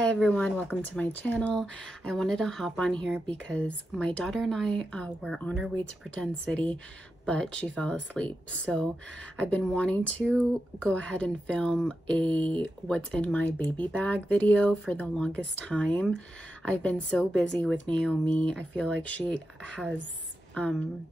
Hi everyone, welcome to my channel. I wanted to hop on here because my daughter and I uh, were on our way to Pretend City, but she fell asleep. So I've been wanting to go ahead and film a what's in my baby bag video for the longest time. I've been so busy with Naomi. I feel like she has um,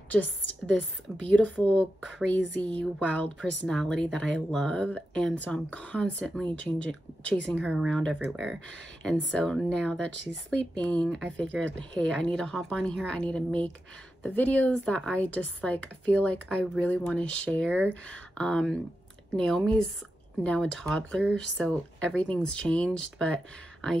just this beautiful, crazy, wild personality that I love. And so I'm constantly changing, chasing her around everywhere. And so now that she's sleeping, I figured, hey, I need to hop on here. I need to make the videos that I just like feel like I really want to share. Um, Naomi's now a toddler, so everything's changed, but I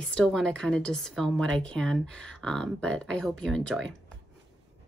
still want to kind of just film what I can. Um, but I hope you enjoy.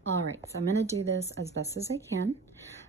All right, so I'm gonna do this as best as I can.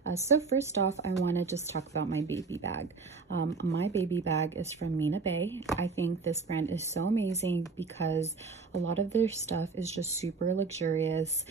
Uh, so first off, I wanna just talk about my baby bag. Um, my baby bag is from Mina Baie. I think this brand is so amazing because a lot of their stuff is just super luxurious.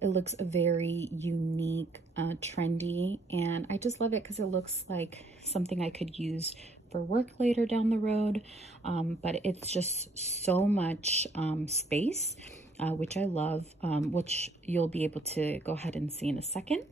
It looks very unique, uh, trendy, and I just love it because it looks like something I could use for work later down the road, um, but it's just so much um, space uh, which I love, um, which you'll be able to go ahead and see in a second.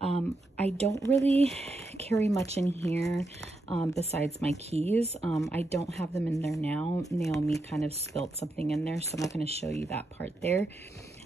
Um, I don't really carry much in here um, besides my keys. Um, I don't have them in there now. Naomi kind of spilt something in there, so I'm not going to show you that part there.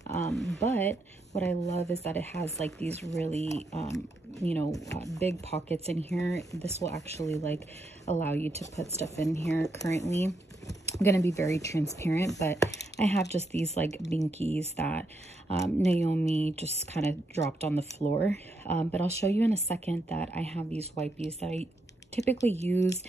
Um, but what I love is that it has like these really, um, you know, uh, big pockets in here. This will actually like allow you to put stuff in here currently. I'm going to be very transparent, but I have just these like binkies that um, Naomi just kind of dropped on the floor. Um, but I'll show you in a second that I have these wipies that I typically use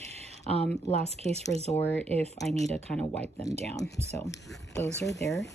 um, last case resort if I need to kind of wipe them down. So those are there.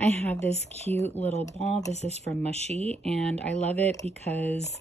I have this cute little ball. This is from Mushie and I love it because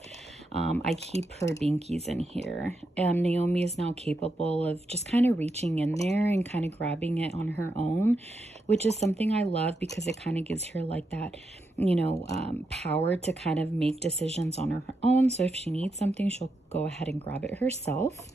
um, I keep her binkies in here. And Naomi is now capable of just kind of reaching in there and kind of grabbing it on her own, which is something I love because it kind of gives her like that, you know, um, power to kind of make decisions on her own. So if she needs something, she'll go ahead and grab it herself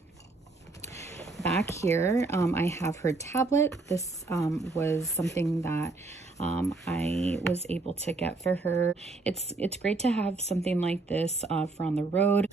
back here um, i have her tablet this um, was something that um, I was able to get for her. It's, it's great to have something like this uh, for on the road.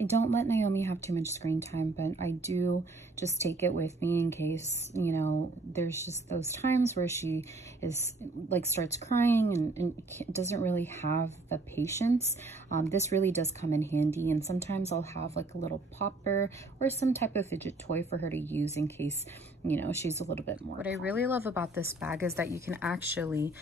I don't let Naomi have too much screen time, but I do just take it with me in case, you know, there's just those times where she is like starts crying and, and doesn't really have the patience. Um, this really does come in handy. And sometimes I'll have like a little popper or some type of fidget toy for her to use in case, you know, she's a little bit more. What I really love about this bag is that you can actually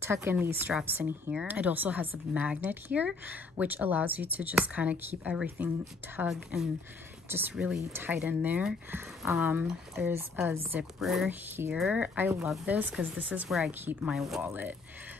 tuck in these straps in here. It also has a magnet here, which allows you to just kind of keep everything tugged and just really tight in there. Um, there's a zipper here. I love this because this is where I keep my wallet.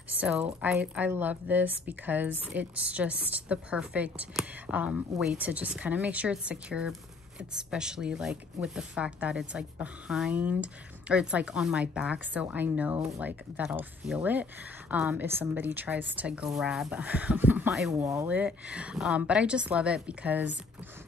So I, I love this because it's just the perfect um, way to just kind of make sure it's secure, especially like with the fact that it's like behind or it's like on my back so I know like that I'll feel it um, if somebody tries to grab my wallet. Um, but I just love it because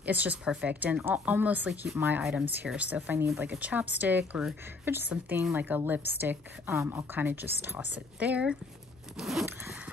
it's just perfect and I'll, I'll, mostly keep my items here. So if I need like a chapstick or, or just something like a lipstick, um, I'll kind of just toss it there.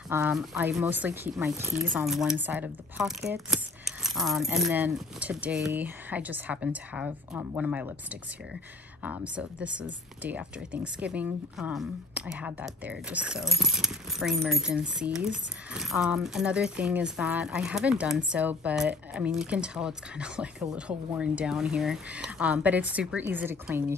Um, I mostly keep my keys on one side of the pockets. Um, and then today I just happen to have um, one of my lipsticks here. Um, so this was the day after Thanksgiving. Um, I had that there just so for emergencies. Um, another thing is that I haven't done so, but I mean, you can tell it's kind of like a little worn down here, um, but it's super easy to clean. You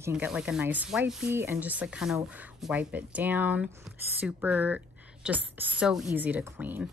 can get like a nice wipey and just like kind of wipe it down. Super, just so easy to clean.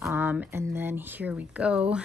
Um, and then here we go.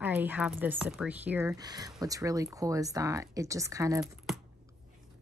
I have this zipper here. What's really cool is that it just kind of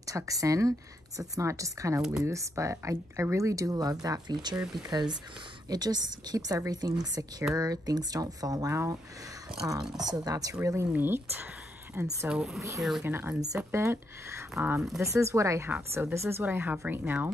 tucks in so it's not just kind of loose but I, I really do love that feature because it just keeps everything secure things don't fall out. Um, so that's really neat. And so here we're going to unzip it. Um, this is what I have. So this is what I have right now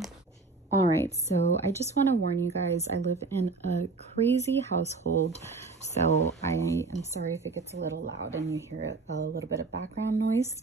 all right so I just want to warn you guys I live in a crazy household so I am sorry if it gets a little loud and you hear a little bit of background noise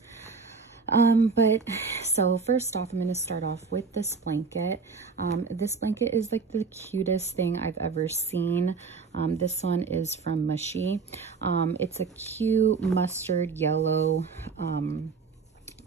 Um, but so first off, I'm going to start off with this blanket. Um, this blanket is like the cutest thing I've ever seen. Um, this one is from Mushie. Um, it's a cute mustard yellow um,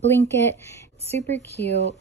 blanket. super cute.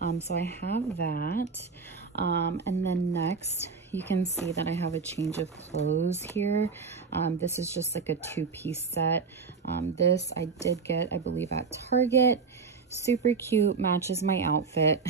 Um, so I have that. Um, and then next, you can see that I have a change of clothes here. Um, this is just like a two-piece set. Um, this I did get, I believe, at Target. Super cute, matches my outfit.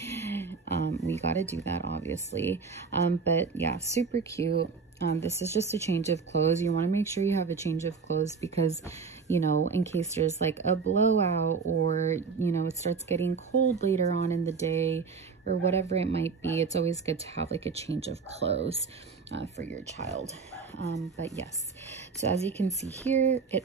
um, we got to do that, obviously. Um, but yeah, super cute. Um, this is just a change of clothes. You want to make sure you have a change of clothes because, you know, in case there's like a blowout or, you know, it starts getting cold later on in the day or whatever it might be, it's always good to have like a change of clothes uh, for your child. Um, but yes, so as you can see here, it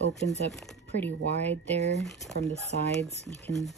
opens up pretty wide there from the sides. You can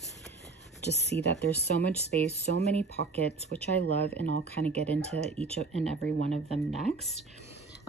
just see that there's so much space, so many pockets, which I love, and I'll kind of get into each and every one of them next.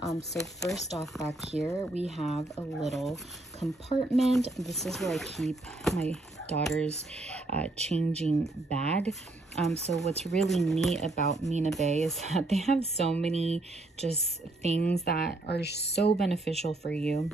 Um, so first off back here, we have a little compartment. This is where I keep my daughter's uh, changing bag. Um, so what's really neat about Mina Baie is that they have so many just things that are so beneficial for you.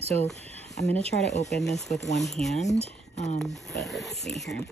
So I'm going to try to open this with one hand, um, but let's see here.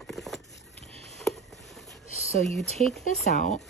So you take this out.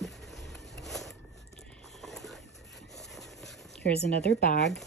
Here's another bag.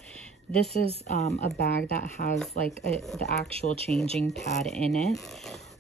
This is um, a bag that has like a, the actual changing pad in it.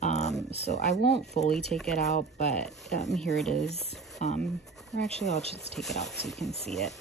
Um, so I won't fully take it out, but um, here it is. Um, or actually, I'll just take it out so you can see it.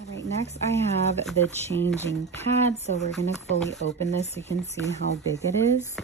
All right, next I have the changing pad. So we're going to fully open this so you can see how big it is.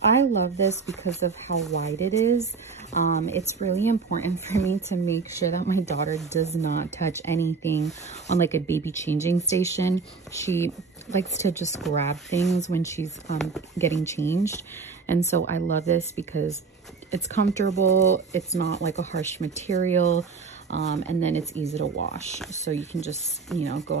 I love this because of how wide it is. Um, it's really important for me to make sure that my daughter does not touch anything on like a baby changing station. She likes to just grab things when she's um, getting changed. And so I love this because it's comfortable. It's not like a harsh material. Um, and then it's easy to wash. So you can just, you know, go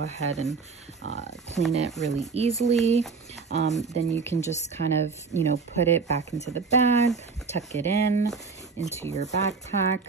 ahead and uh, clean it really easily. Um, then you can just kind of, you know, put it back into the bag, tuck it in into your backpack.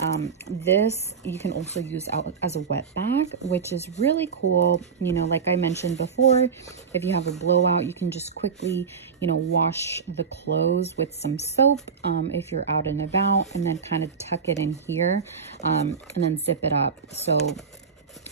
Um, this you can also use out as a wet bag, which is really cool. You know, like I mentioned before, if you have a blowout, you can just quickly, you know, wash the clothes with some soap um, if you're out and about and then kind of tuck it in here um, and then zip it up. So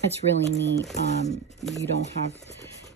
it's really neat. Um, you don't have,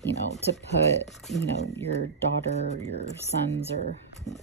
you know, to put, you know, your daughter, your sons or,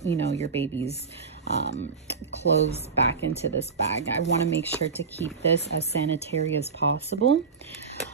you know, your baby's um, clothes back into this bag. I want to make sure to keep this as sanitary as possible.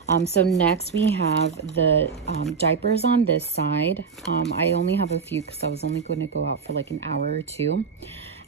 Um, so next we have the um, diapers on this side. Um, I only have a few because I was only going to go out for like an hour or two.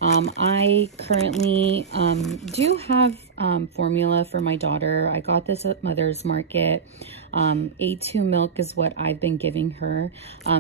Um, I currently um, do have formula for my daughter. I got this at Mother's Market. Um, A2 milk is what I've been giving her.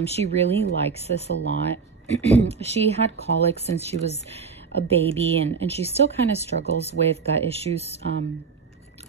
She really likes this a lot. she had colic since she was a baby and, and she still kind of struggles with gut issues um,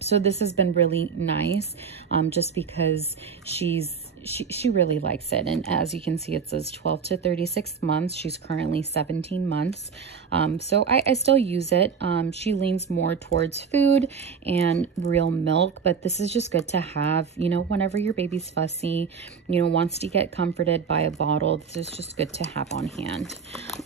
so this has been really nice um, just because she's she, she really likes it. And as you can see, it says 12 to 36 months. She's currently 17 months. Um, so I, I, still use it. Um, she leans more towards food and real milk, but this is just good to have, you know, whenever your baby's fussy, you know, wants to get comforted by a bottle, this is just good to have on hand.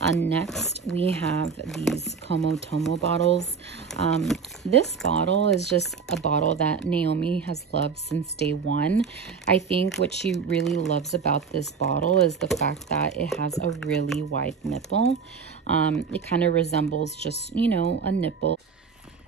Uh, next, we have these Comotomo bottles. Um, this bottle is just a bottle that Naomi has loved since day one. I think what she really loves about this bottle is the fact that it has a really wide nipple. Um, it kind of resembles just, you know, a nipple.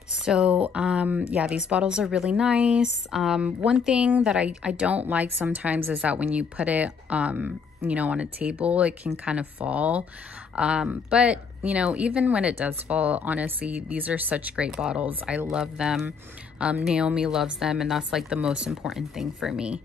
So, um, yeah, these bottles are really nice. Um, one thing that I, I don't like sometimes is that when you put it, um, you know, on a table, it can kind of fall. Um, but, you know, even when it does fall, honestly, these are such great bottles. I love them. Um, Naomi loves them, and that's like the most important thing for me.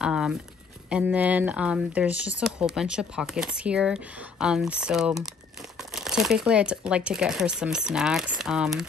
Um, and then um, there's just a whole bunch of pockets here. Um, so typically I like to get her some snacks. Um,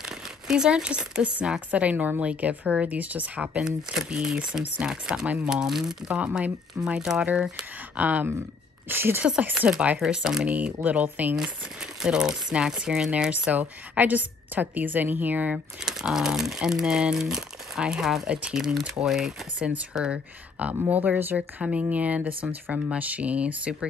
these aren't just the snacks that I normally give her. These just happen to be some snacks that my mom got my, my daughter. Um, she just likes to buy her so many little things, little snacks here and there. So I just tuck these in here. Um, and then I have a teething toy since her uh, molars are coming in. This one's from Mushie, super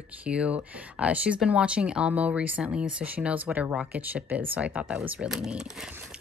cute. Uh, she's been watching Elmo recently, so she knows what a rocket ship is. So I thought that was really neat.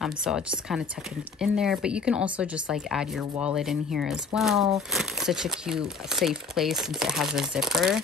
Um, so I'll just kind of tuck it in there. But you can also just like add your wallet in here as well. Such a cute, safe place since it has a zipper.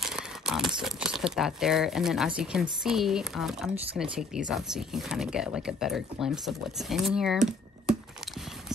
Um, so just put that there. And then as you can see, um, I'm just going to take these out so you can kind of get like a better glimpse of what's in here.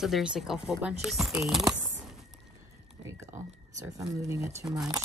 So there's like a whole bunch of space. There you go. Sorry if I'm moving it too much.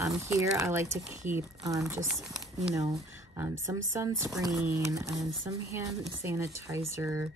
Um, here I like to keep um, just, you know, um, some sunscreen and some hand sanitizer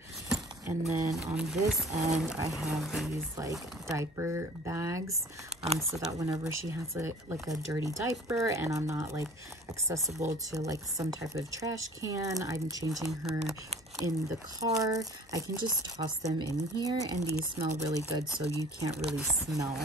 and then on this end, I have these like diaper bags um, so that whenever she has a, like a dirty diaper and I'm not like accessible to like some type of trash can, I'm changing her in the car, I can just toss them in here and these smell really good so you can't really smell,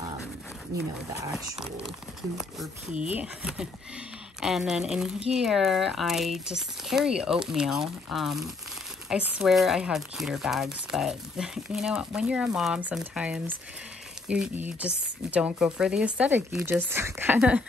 um, you know, the actual poop or pee. and then in here, I just carry oatmeal. Um, I swear I have cuter bags, but you know, when you're a mom, sometimes you, you just don't go for the aesthetic. You just kind of,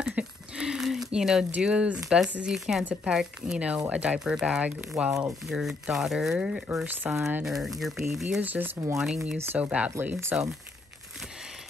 you know, do as best as you can to pack, you know, a diaper bag while your daughter or son or your baby is just wanting you so badly. So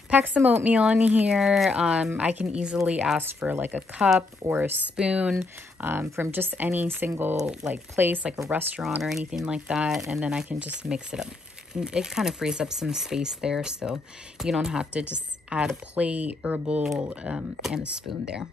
pack some oatmeal in here. Um, I can easily ask for like a cup or a spoon um, from just any single like place, like a restaurant or anything like that. And then I can just mix it up. It kind of frees up some space there. So you don't have to just add a plate or a bowl um, and a spoon there.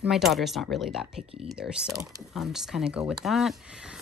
And my daughter's not really that picky either, so um, just kind of go with that.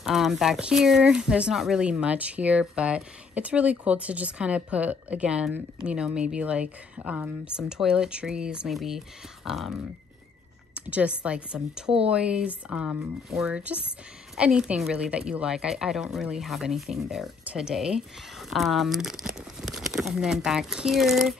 Um, back here, there's not really much here, but it's really cool to just kind of put, again, you know, maybe like um, some toiletries, maybe um, just like some toys um, or just anything really that you like. I, I don't really have anything there today. Um, and then back here,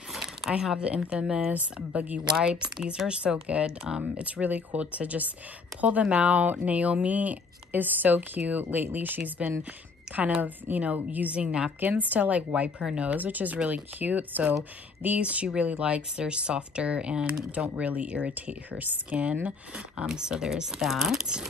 I have the infamous Boogie Wipes. These are so good. Um, it's really cool to just pull them out. Naomi is so cute. Lately, she's been kind of, you know, using napkins to like wipe her nose, which is really cute. So these she really likes. They're softer and don't really irritate her skin. Um, so there's that.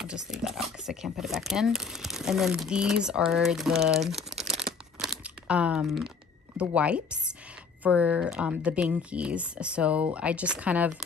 I'll just leave that out because I can't put it back in. And then these are the um, the wipes for um, the binkies. So I just kind of,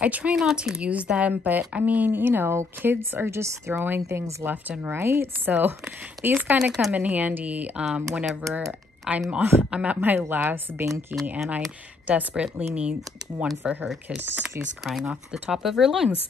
I try not to use them, but I mean, you know, kids are just throwing things left and right. So these kind of come in handy um, whenever I'm I'm at my last binky and I desperately need one for her because she's crying off the top of her lungs.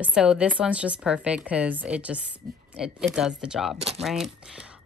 So this one's just perfect because it just, it, it does the job, right?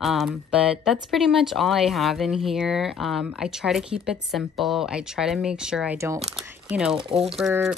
Um, but that's pretty much all I have in here. Um, I try to keep it simple. I try to make sure I don't, you know, over,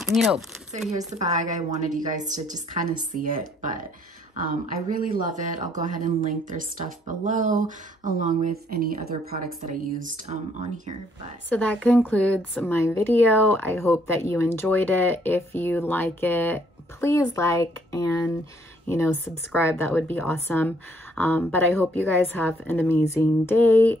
you know. So here's the bag. I wanted you guys to just kind of see it, but um, I really love it. I'll go ahead and link their stuff below along with any other products that I used um, on here. But So that concludes my video. I hope that you enjoyed it. If you like it, please like and you know, subscribe. That would be awesome. Um, but I hope you guys have an amazing day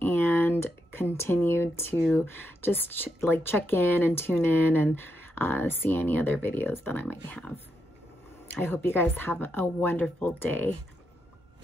and continue to just ch like check in and tune in and uh, see any other videos that I might have. I hope you guys have a wonderful day.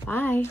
Bye.